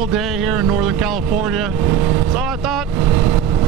beautiful day here in Northern California. So I thought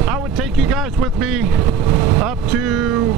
I would take you guys with me up to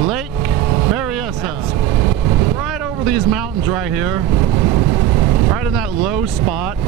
Lake Berryessa. Right over these mountains right here. Right in that low spot.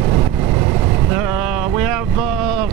Uh, we have uh,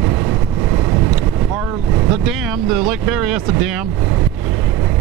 our the dam, the Lake Berryessa Dam.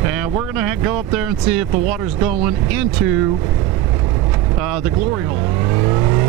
And we're gonna go up there and see if the water's going into uh, the glory hole.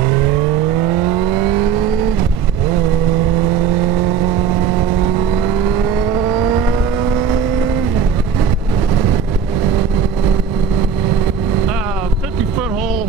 Uh, 50 foot hole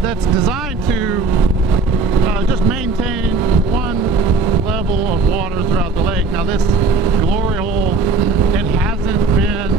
that's designed to uh, just maintain one level of water throughout the lake. Now this glory hole, it hasn't been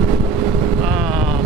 uh,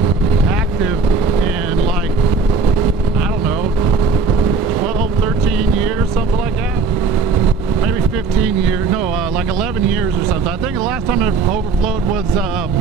active in like, I don't know, 12, 13 years, something like that. Maybe 15 years, no, uh, like 11 years or something. I think the last time it overflowed was um,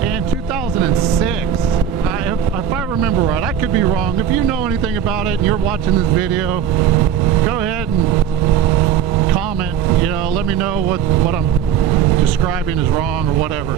in 2006. I, if, if I remember right, I could be wrong. If you know anything about it and you're watching this video, go ahead and. You know, let me know what, what I'm describing is wrong or whatever.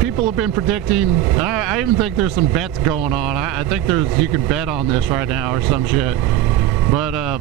People have been predicting, I, I even think there's some bets going on. I, I think there's, you can bet on this right now or some shit. But uh,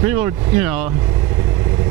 people are, you know,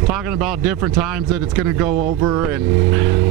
talking about different times that it's going to go over and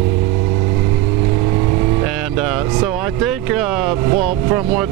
and uh, so I think, uh, well, from what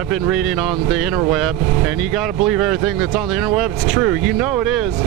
I've been reading on the interweb, and you got to believe everything that's on the interweb. It's true. You know it is.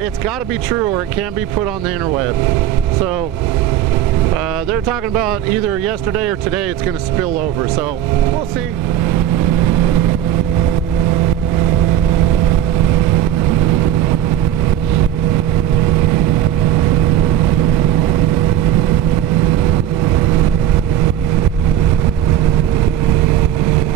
It's got to be true, or it can't be put on the interweb. So uh, they're talking about either yesterday or today it's going to spill over. So we'll see.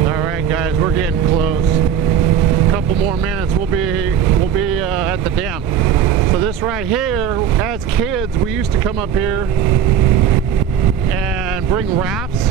All right, guys, we're getting close. A couple more minutes, we'll be we'll be uh, at the dam. So this right here, as kids, we used to come up here and bring rafts,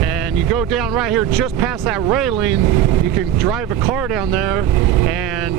and you go down right here, just past that railing. You can drive a car down there, and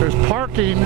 there's parking.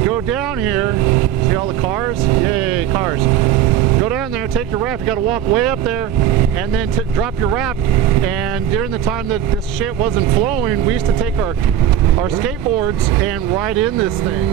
You go down here, see all the cars? Yay, cars! Go down there, take your raft. You got to walk way up there, and then drop your raft. And during the time that this shit wasn't flowing, we used to take our our skateboards and ride in this thing.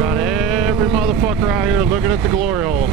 Got every motherfucker out here looking at the glory hole.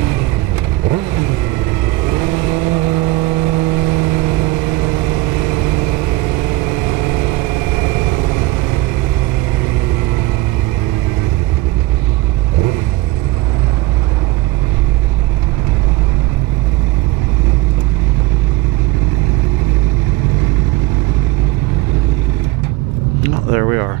Oh, there we are.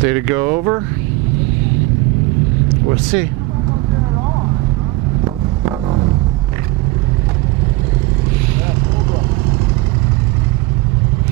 Day to go over. We'll see.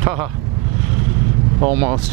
Haha. Almost.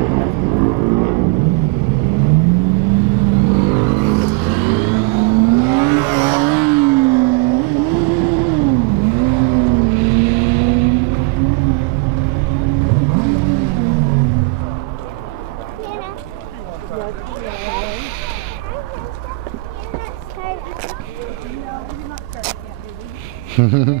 You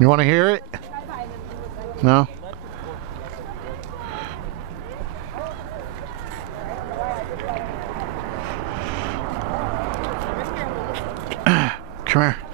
want to hear it? No? Come here.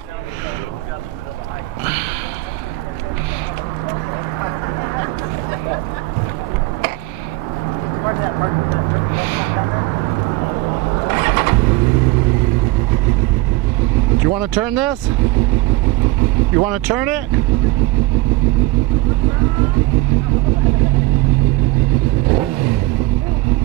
Want to turn this? You want to turn it?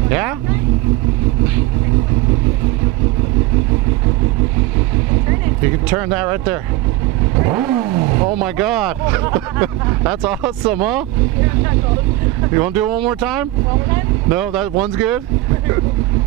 Yeah? You can turn that right there. Oh my god. That's awesome, huh? You want to do it one more time? One more time? No, that one's good?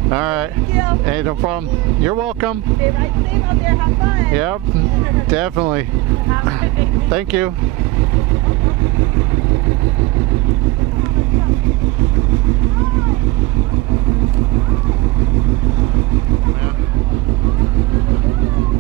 All right. Thank you. Hey, no problem. You're welcome. Stay right safe out there. Have fun. Yep, definitely. Have a good day. Thank you.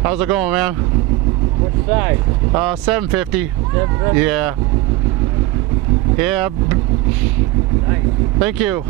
How's it going, man? Which side? Uh, 750. Seven fifty? Yeah. Yeah. Nice. Thank you.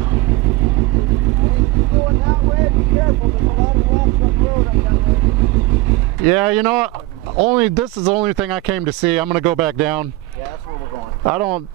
Yeah, you know what? Only this is the only thing I came to see. I'm gonna go back down. Yeah, that's where we're going. I don't.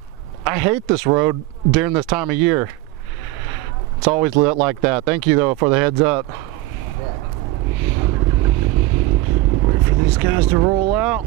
I hate this road during this time of year. It's always lit like that. Thank you though for the heads up. Wait for these guys to roll out.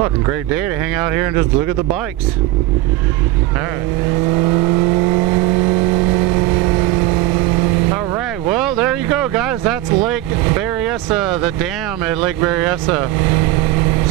Fucking great day to hang out here and just look at the bikes. Alright. Alright, well there you go guys. That's Lake Berryessa, the dam at Lake Berryessa.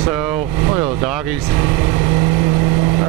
So look at the doggies.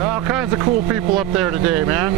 All kinds of cool people up there today, man.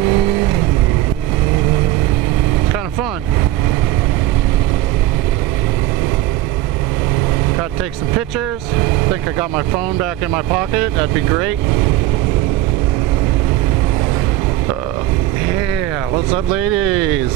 It's kind of fun. Got to take some pictures. think I got my phone back in my pocket. That'd be great. Uh, yeah, what's up, ladies?